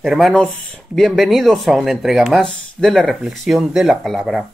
Hermanos, bienvenidos a una entrega más de la reflexión de la palabra.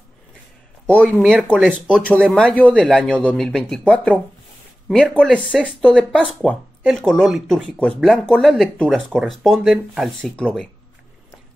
Hoy miércoles 8 de mayo del año 2024, miércoles sexto de Pascua. El color litúrgico es blanco, las lecturas corresponden al ciclo B.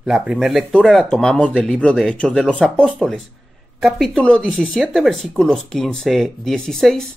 La primera lectura la tomamos del libro de Hechos de los Apóstoles, capítulo 17, versículos 15-16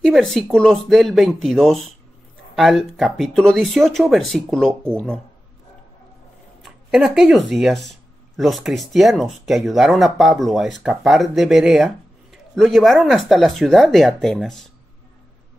y versículos del 22 al capítulo 18, versículo 1. En aquellos días, los cristianos que ayudaron a Pablo a escapar de Berea lo llevaron hasta la ciudad de Atenas.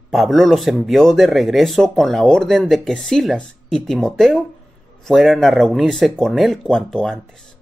Pablo los envió de regreso con la orden de que Silas y Timoteo fueran a reunirse con él cuanto antes.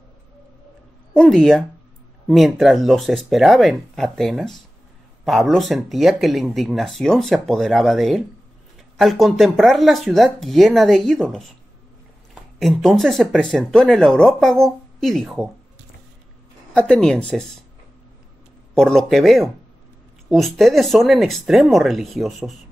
Un día, mientras los esperaba en Atenas, Pablo sentía que la indignación se apoderaba de él al contemplar la ciudad llena de ídolos. Entonces se presentó en el Európago y dijo, Atenienses, por lo que veo, ustedes son en extremo religiosos.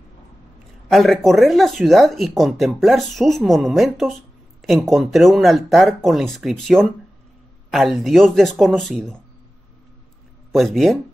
Al recorrer la ciudad y contemplar sus monumentos, encontré un altar con la inscripción al Dios desconocido. Pues bien,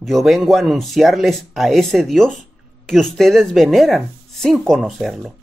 yo vengo a anunciarles a ese Dios que ustedes veneran sin conocerlo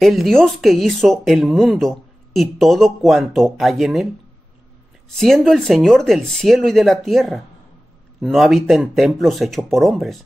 el Dios que hizo el mundo y todo cuanto hay en él, siendo el Señor del cielo y de la tierra. No habita en templos hechos por hombres,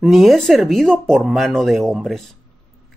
ni es servido por mano de hombres,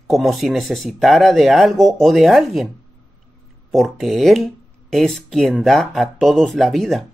como si necesitara de algo o de alguien, porque Él es quien da a todos la vida,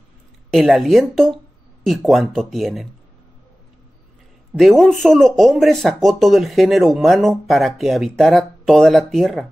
el aliento y cuanto tienen. De un solo hombre sacó todo el género humano para que habitara toda la tierra.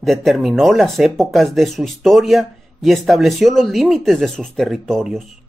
Determinó las épocas de su historia y estableció los límites de sus territorios.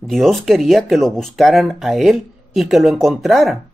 Dios quería que lo buscaran a él y que lo encontraran,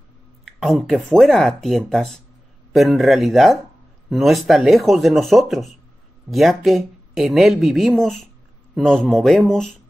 aunque fuera a tientas, pero en realidad no está lejos de nosotros, ya que en él vivimos, nos movemos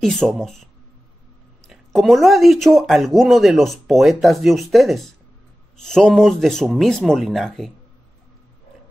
y somos como lo ha dicho alguno de los poetas de ustedes, somos de su mismo linaje.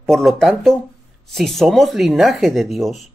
Por lo tanto, si somos linaje de Dios,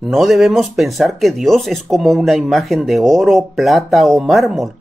no debemos pensar que Dios es como una imagen de oro, plata o mármol,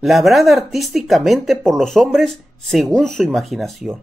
labrada artísticamente por los hombres según su imaginación.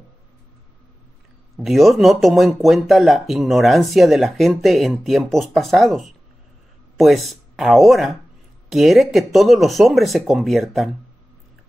Dios no tomó en cuenta la ignorancia de la gente en tiempos pasados, pues ahora quiere que todos los hombres se conviertan,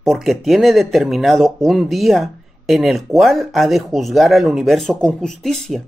porque tiene determinado un día en el cual ha de juzgar al universo con justicia,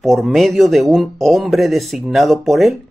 por medio de un hombre designado por él,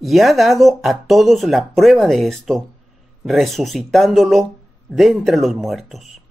y ha dado a todos la prueba de esto, resucitándolo de entre los muertos.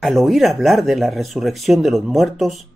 Al oír hablar de la resurrección de los muertos,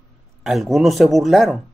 algunos se burlaron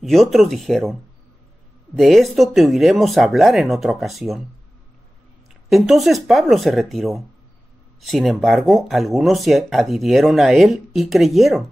y otros dijeron, de esto te oiremos hablar en otra ocasión. Entonces Pablo se retiró. Sin embargo, algunos se adhirieron a él y creyeron.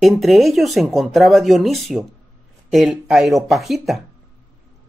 Entre ellos se encontraba Dionisio, el aeropagita,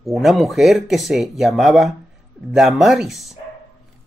una mujer que se llamaba Damaris,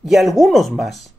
y algunos más.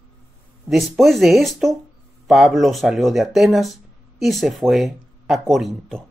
Después de esto, Pablo salió de Atenas y se fue a Corinto.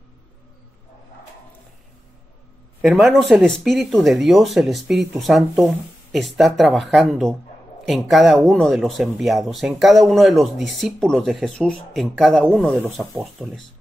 Hermanos, el Espíritu de Dios, el Espíritu Santo, está trabajando en cada uno de los enviados, en cada uno de los discípulos de Jesús, en cada uno de los apóstoles.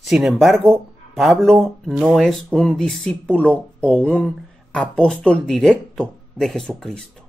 Sin embargo, Pablo no es un discípulo o un apóstol directo de Jesucristo.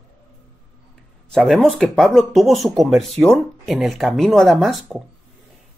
Sabemos que Pablo tuvo su conversión en el camino a Damasco,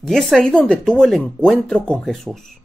y es ahí donde tuvo el encuentro con Jesús.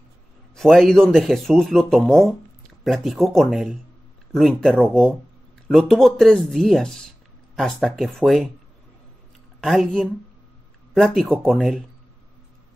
Fue ahí donde Jesús lo tomó, platicó con él, lo interrogó, lo tuvo tres días hasta que fue alguien, platicó con él,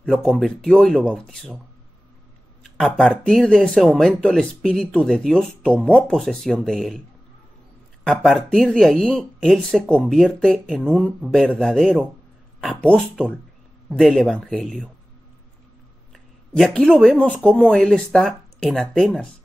lo convirtió y lo bautizó. A partir de ese momento el Espíritu de Dios tomó posesión de él. A partir de ahí, él se convierte en un verdadero apóstol del Evangelio. Y aquí lo vemos como él está en Atenas,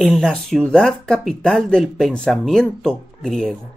en la ciudad capital del pensamiento griego.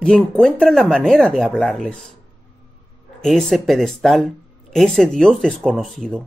Y encuentra la manera de hablarles. ese pedestal, ese Dios desconocido,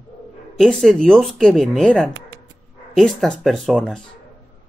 ese Dios que veneran estas personas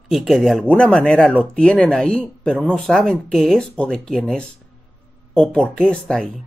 y que de alguna manera lo tienen ahí, pero no saben qué es o de quién es o por qué está ahí.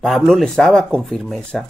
Pablo les habla con firmeza.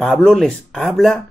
Pablo les habla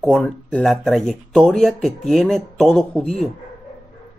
con la trayectoria que tiene todo judío,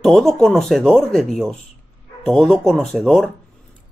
todo conocedor de Dios, todo conocedor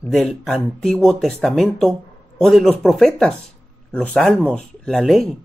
del Antiguo Testamento o de los profetas, los salmos, la ley.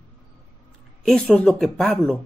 Eso es lo que Pablo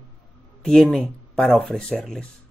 tiene para ofrecerles.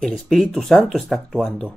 El Espíritu Santo está actuando.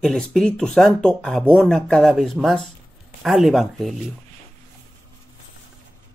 El Espíritu Santo abona cada vez más al Evangelio.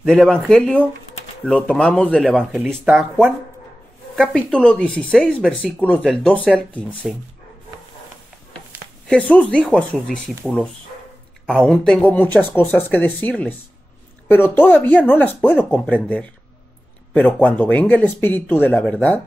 Del Evangelio lo tomamos del evangelista Juan, capítulo 16, versículos del 12 al 15. Jesús dijo a sus discípulos, Aún tengo muchas cosas que decirles, pero todavía no las puedo comprender. Pero cuando venga el Espíritu de la verdad,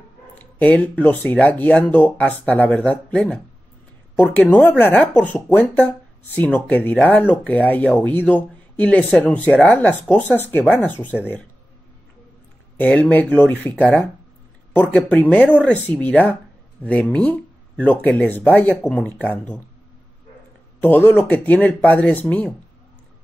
Él los irá guiando hasta la verdad plena, porque no hablará por su cuenta, sino que dirá lo que haya oído y les anunciará las cosas que van a suceder. Él me glorificará, porque primero recibirá de mí lo que les vaya comunicando. Todo lo que tiene el Padre es mío.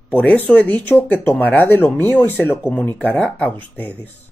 Por eso he dicho que tomará de lo mío y se lo comunicará a ustedes.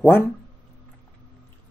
Juan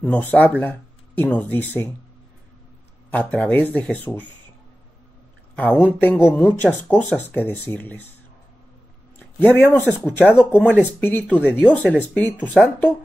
nos habla y nos dice a través de Jesús, aún tengo muchas cosas que decirles. Ya habíamos escuchado cómo el Espíritu de Dios, el Espíritu Santo,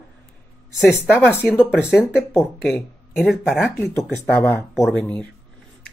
se estaba haciendo presente porque era el paráclito que estaba por venir.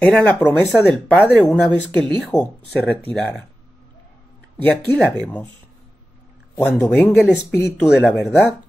Era la promesa del Padre una vez que el Hijo se retirara. Y aquí la vemos. Cuando venga el Espíritu de la verdad,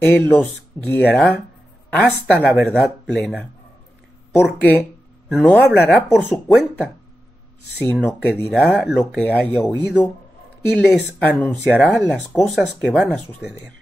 Él los guiará hasta la verdad plena, porque no hablará por su cuenta, sino que dirá lo que haya oído y les anunciará las cosas que van a suceder.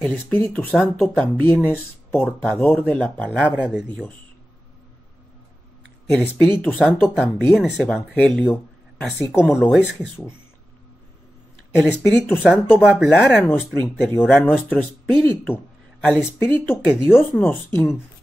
El Espíritu Santo también es portador de la palabra de Dios. El Espíritu Santo también es Evangelio, así como lo es Jesús. El Espíritu Santo va a hablar a nuestro interior, a nuestro espíritu, al espíritu que Dios nos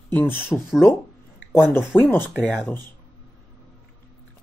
insufló cuando fuimos creados.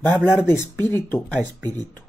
Va a hablar de espíritu a espíritu.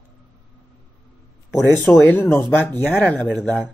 Por eso Él nos va a guiar a la verdad,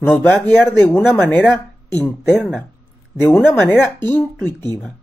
nos va a guiar de una manera interna, de una manera intuitiva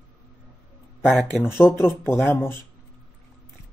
para que nosotros podamos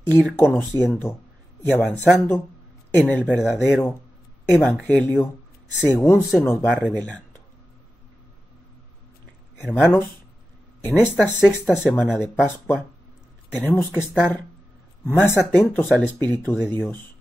ir conociendo y avanzando en el verdadero Evangelio según se nos va revelando. Hermanos, en esta sexta semana de Pascua tenemos que estar más atentos al Espíritu de Dios,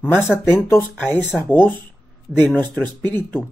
más atentos a esa voz de nuestro Espíritu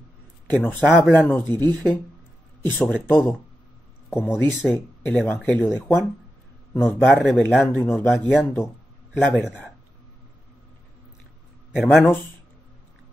que nos habla, nos dirige y sobre todo como dice el Evangelio de Juan, nos va revelando y nos va guiando la verdad. Hermanos,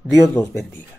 Dios los bendiga.